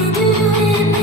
do it.